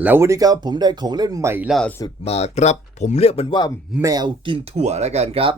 แล้ววันนี้ครับผมได้ของเล่นใหม่ล่าสุดมาครับ ผมเรียกมันว่าแมวกินถั่วแล้วกันครับ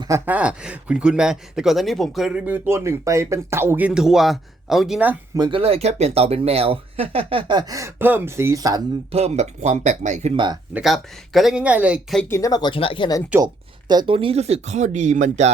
คุณคุณแม่แต่ก่อนหน้านี้ผมเคยรีวิวตัวหนึ่งไปเป็นเต่ากินถั่ว เอาจริงนะ เหมือนกันเลยแค่เปลี่ยนเต่าเป็นแมว เพิ่มสีสันเพิ่มแบบความแปลกใหม่ขึ้นมานะครับก็ได้ง่าย ๆ เลยใครกินได้มากกว่าชนะแค่นั้นจบ แต่ตัวนี้รู้สึกข้อดีมันจะ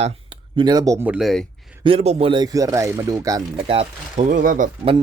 อยู่ในระบบหมดเลยอยู่ในระบบหมดเลยคืออะไรมาดูกันนะครับผมรู้ว่าแบบมัน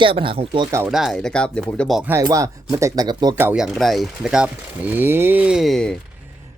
แก้ปัญหาของตัวเก่าได้นะครับ เดี๋ยวผมจะบอกให้ว่ามันแตกต่างกับตัวเก่าอย่างไรนะครับ นี่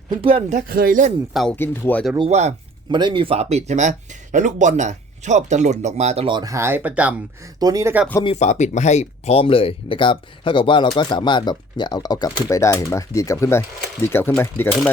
เพื่อนๆถ้าเคยเล่นเต่ากินถั่วจะรู้ว่ามันไม่มีฝาปิดใช่ไหมแล้วลูกบอลน่ะชอบจะหล่นออกมาตลอดหายประจำตัวนี้นะครับเขามีฝาปิดมาให้พร้อมเลยนะครับถ้ากับว่าเราก็สามารถแบบเนี่ยเอาเอากลับขึ้นไปได้เห็นไหมดีดกลับขึ้นไปดีดกลับขึ้นไปดีดกลับขึ้นไป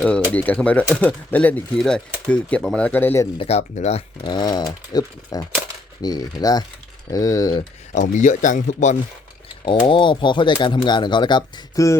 เออดีดกลับขึ้นไปด้วยได้เล่นอีกทีด้วย คือเก็บออกมาแล้วก็ได้เล่นนะครับเห็นไหมอ่าอึ๊บอะนี่เห็นไหม เออ เอามีเยอะจังทุกบอลอ๋อพอเข้าใจการทำงานของเขาแล้วครับ คือ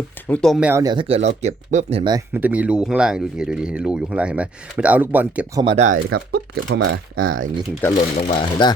ตัวแมวเนี่ยถ้าเกิดเราเก็บปุ๊บเห็นไหมมันจะมีรูข้างล่างดูดิดูดิรูอยู่ข้างล่างเห็นไหมมันจะเอาลูกบอลเก็บเข้ามาได้นะครับปุ๊บเก็บเข้ามาอ่าอย่างนี้ถึงจะหล่นลงมาเห็นไหม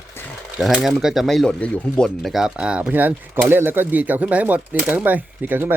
แต่ถ้างั้นมันก็จะไม่หล่นจะอยู่ข้างบนนะครับอ่าเพราะฉะนั้นก่อนเล่นแล้วก็ดีดกลับขึ้นไปให้หมดดีดกลับขึ้นไปดีดกลับขึ้นไป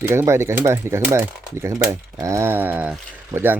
ดีดกลับขึ้นไปดีดกลับขึ้นไปดีดกลับขึ้นไปดีดกลับขึ้นไปอ่าหมดยัง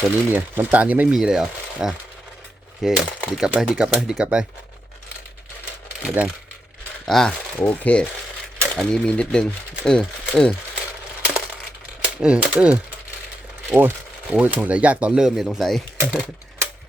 ตัวนี้มีน้ำตาลยังไม่มีเลยเหรออะโอเคดีดกลับไปดีดกลับไปดีดกลับไป หมดยังอ่าโอเค อันนี้มีนิดนึง เออ เออ เออ เออ โอ้ยโอ้ยสงสัยยากตอนเริ่มเนี่ยสงสัย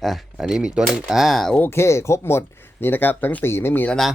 อะ อันนี้มีตัวหนึ่งอ่า โอเค ครบหมด นี่นะครับ ทั้งสี่ไม่มีแล้วนะ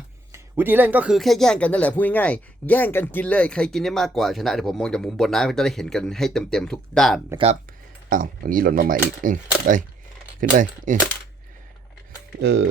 วิธีเล่นก็คือแค่แย่งกันนั่นแหละพูดง่ายๆ แย่งกันกินเลย ใครกินได้มากกว่าชนะ เดี๋ยวผมมองจากมุมบนนะจะได้เห็นกันให้เต็มๆทุกด้านนะครับ อ้าว อันนี้หล่นมาใหม่อีก อืไป ขึ้นไป เออเออ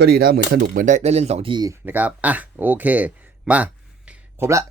ก็ดีนะเหมือนสนุกเหมือนได้ได้เล่นสองทีนะครับอะโอเค มาครบละ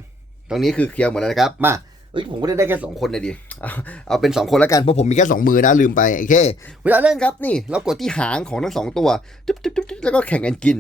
ตรงนี้คือเคลียร์หมดแล้วนะครับ มาเอ้ยผมก็ได้แค่สองคนเลยดิเอาเอาเป็นสองคนแล้วกันเพราะผมมีแค่สองมือนะลืมไปโอเค เวลาเล่นครับนี่เรากดที่หางของทั้งสองตัวจุ๊บจุ๊บจุ๊บแล้วก็แข่งกันกิน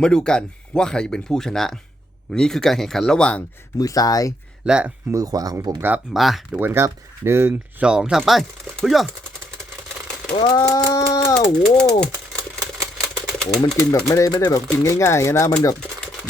มาดูกันว่าใครจะเป็นผู้ชนะวันนี้คือการแข่งขันระหว่างมือซ้ายและมือขวาของผมครับ มาดูกันครับหนึ่งสองสามไปเฮ้ยว้าวโว้ อ้มันกินแบบไม่ได้ไม่ได้แบบกินง่ายๆนะ มันแบบ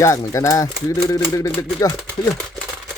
ยากเหมือนกันนะดึกดึกดึกดึกดึกดึกดึกดึกดึก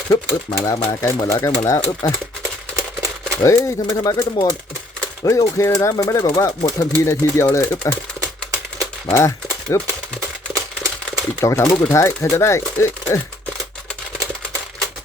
ฮึบอึบมาแล้วมาใกล้หมดแล้วใกล้หมดแล้วอึบอะเฮ้ยทำไมทำไมก็จะหมดเฮ้ยโอเคเลยนะมันไม่ได้แบบว่าหมดทันทีในทีเดียวเลยอึบอะมาอึบอีกสองสามลูกสุดท้ายใครจะได้เอ้ยเอ้ย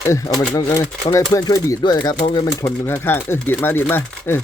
เออเอามันต้องต้องต้องให้เพื่อนช่วยดีดด้วยนะครับเพราะว่ามันชนตรงข้างๆเออดีดมาดีดมาเออ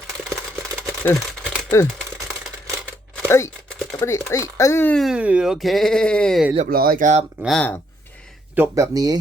เออเออเอ้ ยเอาไปดิเอ้ยเออโอเค เรียบร้อยครับอ่าจบแบบนี้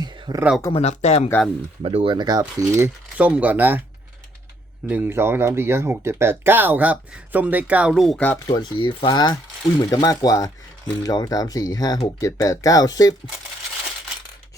เราก็มานับแต้มกันมาดูกันนะครับ สีส้มก่อนนะหนึ่งสองสามสี่ห้าหกเจ็ดแปดเก้าครับ ส้มได้เก้าลูกครับ ส่วนสีฟ้า อุ้ยเหมือนจะมากกว่าหนึ่งสองสามสี่ห้าหกเจ็ดแปดเก้าสิบ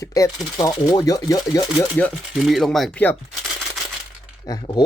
สิบเอ็ดสิบสองโอ้เยอะเยอะเยอะเยอะเยอะยังมีลงมาอีกเพียบอะโอ้โห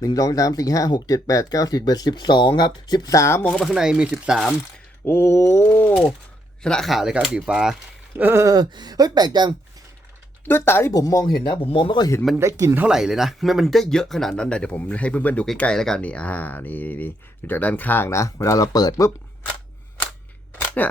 หนึ่งสองสามสี่ห้าหกเจ็ดแปดเก้าสิบเอ็ดสิบสองครับสิบสามมองเข้าไปข้างในมีสิบสาม โอ้ชนะขาดเลยครับสีฟ้า เออเฮ้ยแปลกจัง ด้วยตาที่ผมมองเห็นนะ ผมมองไม่ก็เห็นมันได้กินเท่าไหร่เลยนะไม่มันได้เยอะขนาดนั้นนะเดี๋ยวผมให้เพื่อนๆดูใกล้ๆแล้วกันนี่อ่านี่นี่ดูจากด้านข้างนะเวลาเราเปิดปุ๊บเนี่ย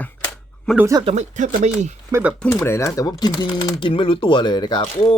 มันดูแทบจะไม่แทบจะไม่ไม่แบบพุ่งไปไหนนะ แต่ว่ากินกินกินไม่รู้ตัวเลยนะครับ โอ้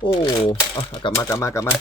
โอ้กลับมากลับมากลับมา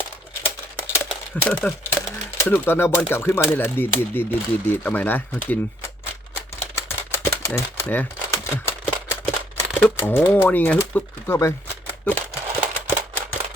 สนุกตอนเอาบอลกลับขึ้นมาเนี่ยแหละดีดดีดดีดดีดดีดดีดเอาใหม่นะมากิน เนี่ยเนี่ยปึ๊บโอ้นี่ไงปึ๊บปึ๊บปึ๊บเข้าไปปึ๊บ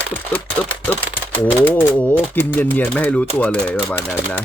ปึ๊บปึ๊บปึ๊บปึ๊บโอ้โหกินเนียนๆไม่ให้รู้ตัวเลยประมาณนั้นนะ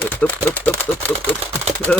ปึ๊บปึ๊บปึ๊บปึ๊บปึ๊บปึ๊บปึ๊บเอ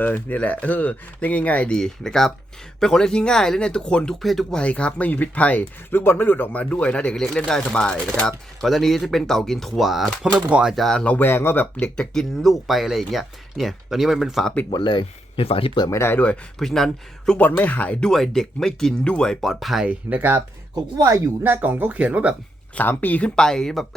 อนี่แหละเออเล่นง่าย ๆ ดีนะครับเป็นของเล่นที่ง่ายเล่นได้ทุกคนทุกเพศทุกวัยครับไม่มีพิษภัยลูกบอลไม่หลุดออกมาด้วยนะเด็กเล็กเล่นได้สบายนะครับก่อนหน้านี้ที่เป็นเต่ากินถั่วพ่อแม่ผู้ปกครองอาจจะระแวงว่าแบบเด็กจะกินลูกไปอะไรอย่างเงี้ยเนี่ยตอนนี้มันเป็นฝาปิดหมดเลยเป็นฝาที่เปิดไม่ได้ด้วย เพราะฉะนั้นลูกบอลไม่หายด้วยเด็กไม่กินด้วยปลอดภัยนะครับผมก็ว่าอยู่หน้ากล่องเขาเขียนว่าแบบ สามปีขึ้นไปแบบเ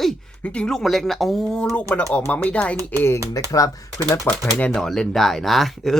อ้ยจริงๆ ลูกมันเล็กนะอ๋อลูกมันออกมาไม่ได้นี่เองนะครับเพราะนั้นปลอดภัยแน่นอนเล่นได้นะ เอ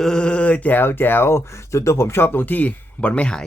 อแจ๋วแจ๋วส่วนตัวผมชอบตรงที่บอลไม่หาย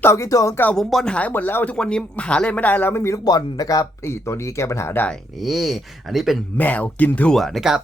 เต่ากินตัวของเก่าผมบอลหายหมดแล้ว ทุกวันนี้หาเล่นไม่ได้แล้วไม่มีลูกบอลนะครับอีตัวนี้แก้ปัญหาได้นี่อันนี้เป็นแมวกินถั่วนะครับ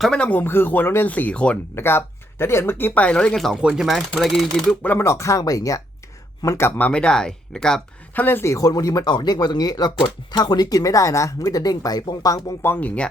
คำแนะนำผมคือควรต้องเล่นสี่คนนะครับแต่ที่เห็นเมื่อกี้ไปเราเล่นกันสองคนใช่ไหมเวลากินกินปุ๊บแล้วมันออกข้างไปอย่างเงี้ยมันกลับมาไม่ได้นะครับ ถ้าเล่นสี่คนบางทีมันออกเด้งมาตรงนี้แล้วกดถ้าคนนี้กินไม่ได้นะ มันก็จะเด้งไปปองปังปองปังอย่างเงี้ย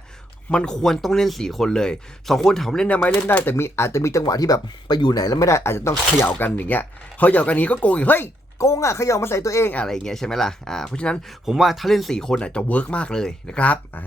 มันควรต้องเล่นสี่คนเลยสองคนถามเล่นได้ไหมเล่นได้แต่มีอาจจะมีจังหวะที่แบบไปอยู่ไหนแล้วไม่ได้อาจจะต้องเขย่ากันอย่างเงี้ยเขย่ากันนี้ก็โกงอีกเฮ้ยโกงอะเขย่ามาใส่ตัวเองอะไรอย่างเงี้ยใช่ไหมล่ะอ่าเพราะฉะนั้นผมว่าถ้าเล่นสี่คนอะจะเวิร์กมากเลยนะครับอ่า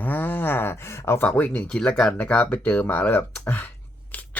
เอาฝากไว้อีกหนึ่งชิ้นละกันนะครับไปเจอมาแล้วแบบ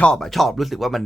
ชอบอะชอบรู้สึกว่ามัน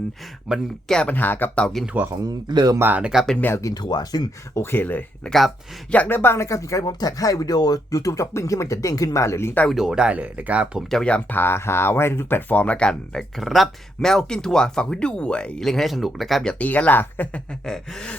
มันแก้ปัญหากับเต่ากินถั่วของเดิมมานะครับเป็นแมวกินถั่ว ซึ่งโอเคเลยนะครับอยากได้บ้างนะครับสินค้าผมแท็กให้วิดีโอ YouTube Shopping ที่มันจะเด้งขึ้นมาหรือลิงก์ใต้วิดีโอได้เลยนะครับผมจะพยายามพาหาไว้ให้ทุกแพลตฟอร์มแล้วกันนะครับแมวกินถั่วฝากไว้ด้วยเล่นให้สนุกนะครับอย่าตีกันล่ะ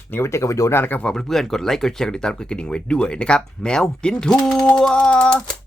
นี่ก็ไว้เจอกันวิดีโอหน้านะครับฝากเพื่อนๆกดไลค์กดแชร์กดติดตามกดกระดิ่งไว้ด้วยนะครับแมวกินถั่ว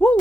วู้